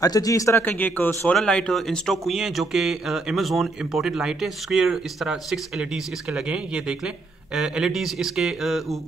अच्छा जी, इस तरह का ये एक सोलर लाइट इंस्टॉक हुई है जो कि अमेजोन इम्पोर्टेड लाइट है। स्क्वेयर इस तरह सिक्स एल इसके लगे हैं, ये देख लें। एल इसके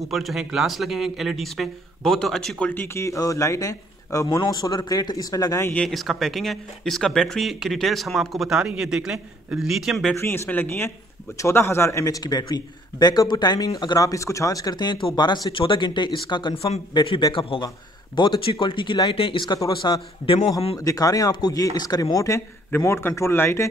ऊपर जो है ग्लास लगे हैं एल पे। बहुत अच्छी क्वालिटी की लाइट है। मोनो सोलर प्लेट इसमें लगाएँ, ये इसका पैकिंग है। इसका बैटरी की डिटेल्स हम आपको बता रहे हैं, ये देख लें। लिथियम बैटरी इसमें लगी है, चौदह हज़ार एम की बैटरी बैकअप टाइमिंग अगर आप इसको चार्ज करते हैं तो बारह से चौदह घंटे इसका कन्फर्म बैटरी बैकअप होगा। बहुत अच्छी क्वालिटी की लाइट है। इसका थोड़ा सा डेमो हम दिखा रहे हैं आपको। ये इसका रिमोट है। रिमोट कंट्रोल लाइट है।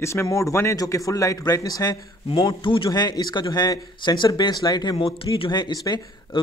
इसमें मोड वन है, जो कि फुल लाइट ब्राइटनेस है। मोड टू जो है, इसका जो है सेंसर बेस्ड लाइट है। मोड थ्री जो है, इस पर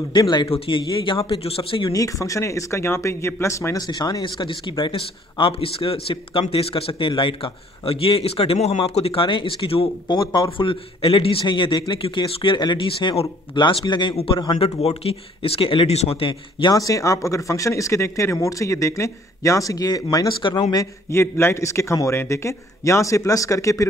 डिम लाइट होती है। ये यहाँ पे जो सबसे यूनिक फ़ंक्शन है, इसका यहाँ पे ये प्लस माइनस निशान है। इसका जिसकी ब्राइटनेस आप इससे कम तेज कर सकते हैं लाइट का। ये इसका डेमो हम आपको दिखा रहे हैं। इसकी जो बहुत पावरफुल एलईडीज हैं, ये देख लें, क्योंकि स्क्वेयर एलईडीज हैं और ग्लास भी लगे ऊपर हंड्रेड वोट की, इसके एलईडीज होते हैं। यहाँ से आप अगर फ़ंक्शन इसके देखते हैं रिमोट से ये देख लें। यहाँ से ये माइनस कर रहा हूँ मैं, ये लाइट इसके कम हो रहे हैं। देखें, यहाँ से प्लस करके फिर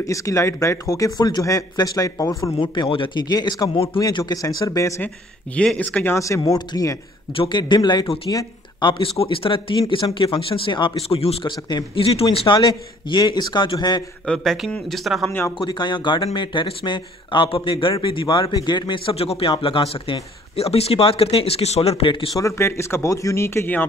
इसकी लाइट ब्राइट होकर फुल जो है फ्लैश लाइट पावरफुल मोड पे हो जाती है। ये इसका मोड टू है, जो कि सेंसर बेस है। ये इसका यहाँ से मोड थ्री है, जो कि डिम लाइट होती है। आप इसको इस तरह तीन किस्म के फ़ंक्शन से आप इसको यूज़ कर सकते हैं। इजी टू इंस्टॉल है। ये इसका जो है पैकिंग जिस तरह हमने आपको दिखाया गार्डन में टेरिस में, आप अपने घर पे, दीवार पे गेट में, सब जगहों पे आप लगा सकते हैं। अब इसकी बात करते हैं इसकी सोलर प्लेट की। सोलर प्लेट इसका बहुत यूनिक है, ये आप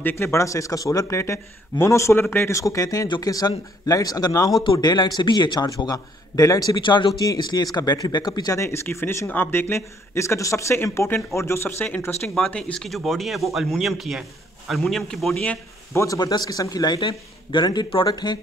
देख लें, बड़ा सा इसका सोलर प्लेट है। मोनो सोलर प्लेट इसको कहते हैं, जो कि सन लाइट्स अगर ना हो तो डे लाइट से भी ये चार्ज होगा। डे लाइट से भी चार्ज होती है, इसलिए इसका बैटरी बैकअप भी ज़्यादा है। इसकी फिनिशिंग आप देख लें, इसका जो सबसे इंपॉर्टेंट और जो सबसे इंटरेस्टिंग बात है, इसकी जो बॉडी है, वो अलमूनियम की है। अलमूनियम की बॉडी है, बहुत ज़बरदस्त किस्म की लाइट है गारंटीड प्रोडक्ट है,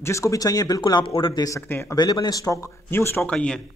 जिसको भी चाहिए, बिल्कुल आप ऑर्डर दे सकते हैं। अवेलेबल है स्टॉक न्यू स्टॉक आई है।